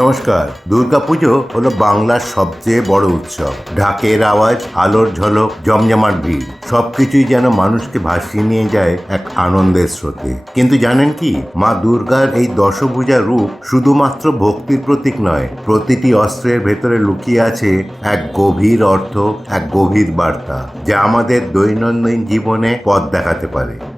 নমস্কার দুর্গাপুজো হলো বাংলার সবচেয়ে বড় উৎসব। ঢাকের আওয়াজ, আলোর ঝলক, জমজমাট ভিড়, সবকিছুই যেন মানুষকে ভাসিয়ে নিয়ে যায় এক আনন্দের স্রোতে। কিন্তু জানেন কি, মা দুর্গার এই দশভুজা রূপ শুধুমাত্র ভক্তির প্রতীক নয়, প্রতিটি অস্ত্রের ভেতরে লুকিয়ে আছে এক গভীর অর্থ, এক গভীর বার্তা, যা আমাদের দৈনন্দিন জীবনে পথ দেখাতে পারে।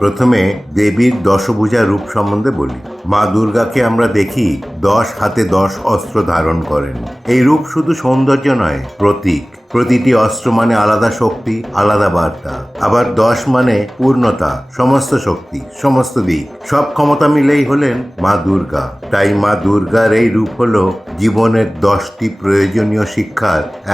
প্রথমে দেবীর দশভুজা রূপ সম্বন্ধে বলি। মা দুর্গাকে আমরা দেখি দশ হাতে দশ অস্ত্র ধারণ করেন। এই রূপ শুধু সৌন্দর্য নয়, প্রতীক। প্রতিটি অস্ত্র মানে আলাদা শক্তি, আলাদা বার্তা। আবার দশ মানে পূর্ণতা, সমস্ত শক্তি, সমস্ত দিক। সব ক্ষমতা মিলেই হলেন মা দুর্গা। তাই মা দুর্গার এই রূপ হলো জীবনের দশটি প্রয়োজনীয় শিক্ষার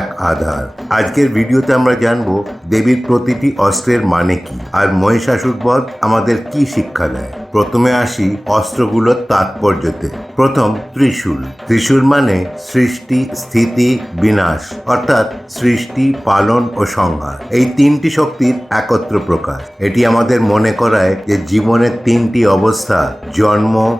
এক আধার। আজকের ভিডিওতে আমরা জানব দেবীর প্রতিটি অস্ত্রের মানে কি, আর মহিষাসুর বধ আমাদের কি শিক্ষা দেয়। প্রথমে আসি অস্ত্রগুলোর তাৎপর্যতে। প্রথম ত্রিশূল। ত্রিশূল মানে সৃষ্টি, স্থিতি, বিনাশ, অর্থাৎ সৃষ্টি, পালন ও সংহার। এই তিনটি শক্তির একত্র প্রকাশ এটি আমাদের মনে করায় যে জীবনের তিনটি অবস্থা, জন্ম,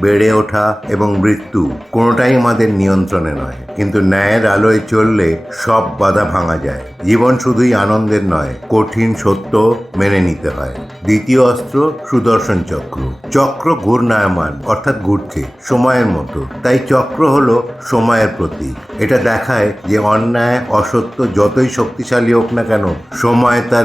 বেড়ে ওঠা এবং মৃত্যু, কোনোটাই আমাদের নিয়ন্ত্রণে নয়। কিন্তু ন্যায়ের আলোয় চললে সব বাধা ভাঙা যায়। জীবন শুধুই আনন্দের নয়, কঠিন সত্য মেনে নিতে হয়। দ্বিতীয় অস্ত্র সুদর্শন চক্র। চক্র ঘূর্ণায়মান, অর্থাৎ ঘুরছে, সময়ের মতো। তাই চক্র হলো সময়ের প্রতীক। এটা দেখায় যে অন্যায়, অসত্য যতই শক্তিশালী হোক না কেন, সময় তার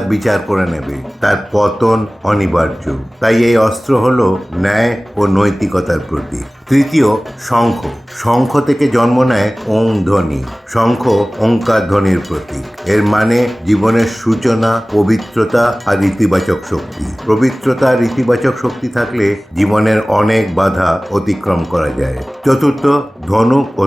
বিচার করে নেবে। তার পতন অনিবার্য। তাই এই অস্ত্র হল ন্যায় ও নৈতিকতার প্রতীক। তৃতীয়, শঙ্খ। শঙ্খ থেকে জন্ম নেয় ওং ধ্বনি। শঙ্খ ওঙ্কার ধ্বনির প্রতীক। এর মানে জীবনের সূচনা, পবিত্রতা আর ইতিবাচক শক্তি। পবিত্রতা আর ইতিবাচক শক্তি থাকলে জীবনের অনেক বাধা অতিক্রম করা যায়। চতুর্থ, ধনুক ও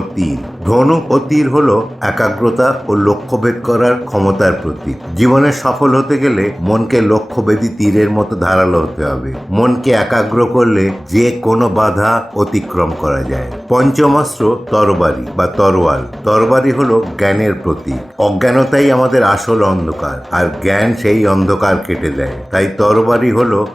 তীর। ধনুক ও তীর হলো একাগ্রতা ও লক্ষ্যভেদ করার ক্ষমতার প্রতীক। জীবনে সফল হতে গেলে মনকে লক্ষ্যভেদী তীরের মতো ধারালো হতে হবে। মনকে একাগ্র করলে যে কোনো বাধা অতিক্রম করা যায়। পঞ্চমাস্ত্র তরবারি বা তরোয়াল। তরবারি হলো জ্ঞানের প্রতীক। অজ্ঞানতাই আমাদের আসল অন্ধকার, আর জ্ঞান সেই অন্ধকার কেটে দেয়। তাই তরবারি হলো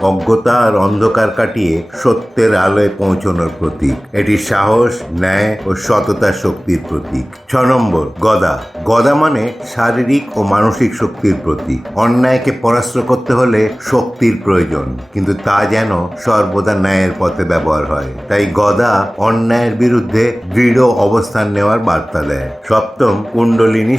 অজ্ঞতা আর অন্ধকার কাটিয়ে সত্যের আলোয় পৌঁছানোর প্রতীক। এটি সাহস, ন্যায় ও সততা শক্তির প্রতীক। ছ নম্বর, গদা। গদা মানে শারীরিক ও মানসিক শক্তির প্রতীক। অন্যায়কে পরাস্ত করতে হলে শক্তির প্রয়োজন, কিন্তু তা যেন সর্বদা ন্যায়ের পথে ব্যবহার হয়। তাই গদা অন্যায়ের বিরুদ্ধে দৃঢ় অবস্থান নেওয়ার বার্তা দেয়। সপ্তম, কুণ্ডলিনী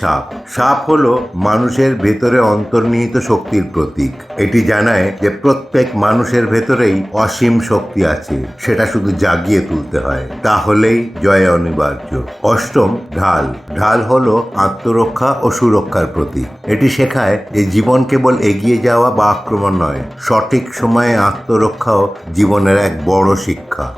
সাপ। সাপ হলো মানুষের ভেতরে অন্তর্নিহিত শক্তির প্রতীক। এটি জানায় যে প্রত্যেক মানুষের ভেতরেই অসীম শক্তি আছে, সেটা শুধু জাগিয়ে তুলতে হয়। তাহলেই জয় অনিবার্য। অষ্টম ঢাল। ঢাল হলো আত্মরক্ষা ও সুরক্ষার প্রতীক। এটি শেখায় যে জীবন কেবল এগিয়ে যাওয়া বা আক্রমণ নয়, সঠিক সময়ে আত্মরক্ষাও জীবনের এক বড় শিক্ষা।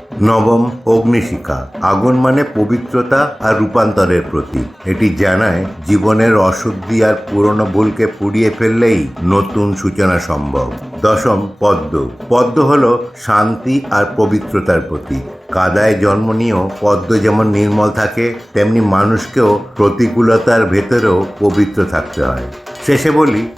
নবম অগ্নিশিখা। আগুন মানে পবিত্রতা আর রূপান্তরের প্রতীক। এটি জানায় জীবনের অশুদ্ধি আর পুরনো ভুলকে পুড়িয়ে ফেললেই নতুন সূচনা সম্ভব। দশম পদ্ম। পদ্ম হল শান্তি আর পবিত্রতার প্রতীক। কাদায় জন্ম নিয়েও পদ্ম যেমন নির্মল থাকে, তেমনি মানুষকেও প্রতিকূলতার ভেতরেও পবিত্র থাকতে হয়। শেষে বলি,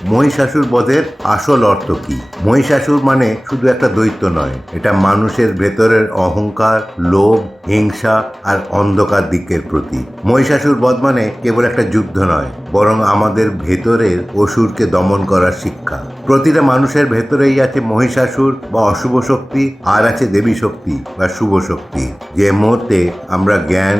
মহিষাসুর বধের আসল অর্থ কি? মহিষাসুর মানে শুধু একটা দৈত্য নয়, এটা মানুষের ভেতরের অহংকার, লোভ, হিংসা আর অন্ধকার দিকের প্রতীক। মহিষাসুর বধ মানে কেবল একটা যুদ্ধ নয়, বরং আমাদের ভেতরের অসুরকে দমন করার শিক্ষা। প্রতিটা মানুষের ভেতরেই আছে মহিষাসুর বা অশুভ শক্তি, আর আছে দেবী শক্তি বা শুভ শক্তি। যে মুহূর্তে আমরা জ্ঞান,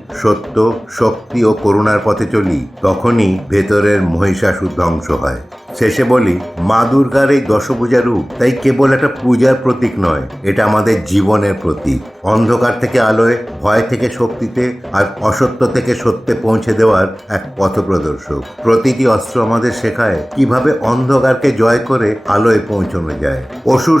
সত্য, শক্তি ও করুণার পথে চলি, তখনই ভেতরের মহিষাসুর ধ্বংস হয়। শেষে বলি, মা দুর্গার এই দশপূজা রূপ তাই কেবল একটা পূজার প্রতীক নয়, এটা আমাদের জীবনের প্রতীক। অন্ধকার থেকে আলোয়, ভয় থেকে শক্তিতে আর অসত্য থেকে সত্যে পৌঁছে দেওয়ার এক পথপ্রদর্শক। প্রতিটি অস্ত্র আমাদের শেখায় কীভাবে অন্ধকারকে জয় করে আলোয় পৌঁছানো যায়। অসুর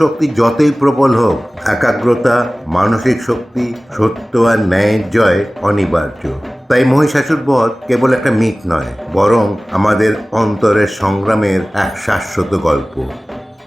শক্তি যতই প্রবল হোক, একাগ্রতা, মানসিক শক্তি, সত্য আর ন্যায়ের জয় অনিবার্য। তাই মহিষাসুর বধ কেবল একটা মিথ নয়, বরং আমাদের অন্তরের সংগ্রামের এক শাশ্বত গল্প।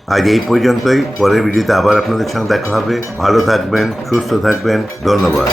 আজ এই পর্যন্তই, পরের ভিডিওতে আবার আপনাদের সঙ্গে দেখা হবে। ভালো থাকবেন, সুস্থ থাকবেন, ধন্যবাদ।